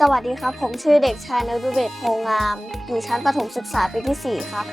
สวัสดีครับ ผมชื่อเด็กชายนรุเบศโพงาม อยู่ชั้นประถมศึกษาปีที่ 4 ครับ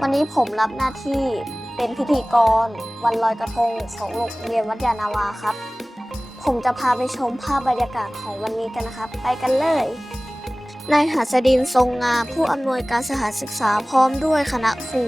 วันนี้ผมรับหน้าที่เป็นพิธีกร วันลอยกระทงของโรงเรียนวัดยานาวาครับ ผมจะพาไปชมภาพบรรยากาศของวันนี้กันนะครับ ไปกันเลย นายหัสดินทรงงามผู้อำนวยการสถานศึกษาพร้อมด้วยคณะครู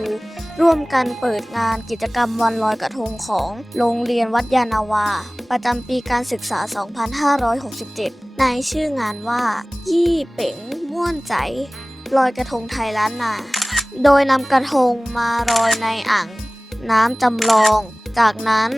ร่วมกันเปิดงานกิจกรรมวันลอยกระทงของโรงเรียนวัดยานาวา ประจำปีการศึกษา 2567 ในชื่องานว่า ยี่เป๋งม่วนใจ ลอยกระทงไทยล้านนา โดยนำกระทงมาลอยในอ่างน้ำจำลอง จากนั้น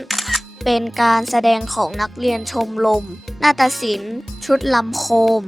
เป็นการแสดงของนักเรียนชมรมนาฏศิลป์ ชุดลำโคม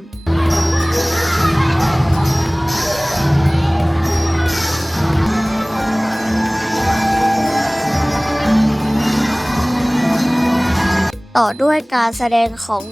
ต่อด้วยการแสดงของ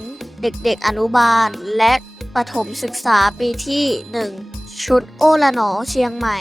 เด็กๆอนุบาล และประถมศึกษาปีที่ 1 ชุดโอละหนอเชียงใหม่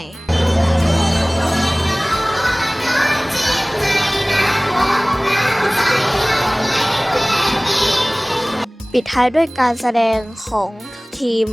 ปิดท้ายด้วยการแสดงของทีม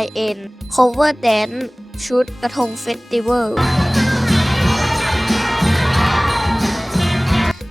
YN Cover Dance ชุดกระทงเฟสติวัล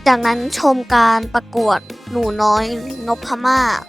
จากนั้นชมการประกวด หนูน้อยนพมาศ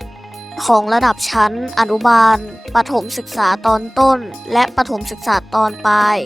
ของระดับชั้นอนุบาลประถมศึกษาตอนต้น และประถมศึกษาตอนปลาย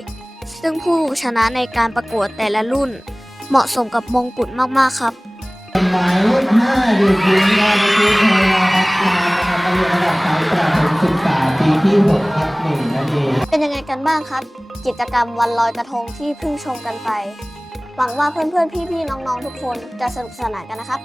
ซึ่งผู้ชนะในการประกวดแต่ละรุ่น เหมาะสมกับมงกุฎมาก ๆ ครับหมายเลขห้าเด็กหญิงนาฏศิลป์ไทยรัตน์มานะครับนักเรียนระดับชั้นประถมศึกษาปีที่หกทับหนึ่งนั่นเองเป็นยังไงกันบ้างครับ กิจกรรมวันลอยกระทงที่เพิ่งชมกันไป หวังว่าเพื่อนๆ พี่ๆ น้องๆ ทุกคนจะสนุกสนานกันนะครับ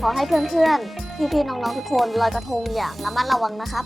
ขอให้เพื่อนๆ พี่ๆ น้องๆ ทุกคนลอยกระทงอย่างระมัดระวังนะครับ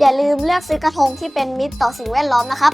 อย่าลืมเลือกซื้อกระทงที่เป็นมิตรต่อสิ่งแวดล้อมนะครับ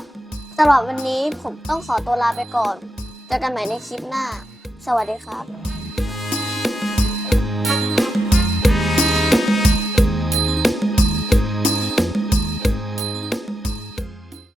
สำหรับวันนี้ผมต้องขอตัวลาไปก่อน เจอกันใหม่ในคลิปหน้า สวัสดีครับ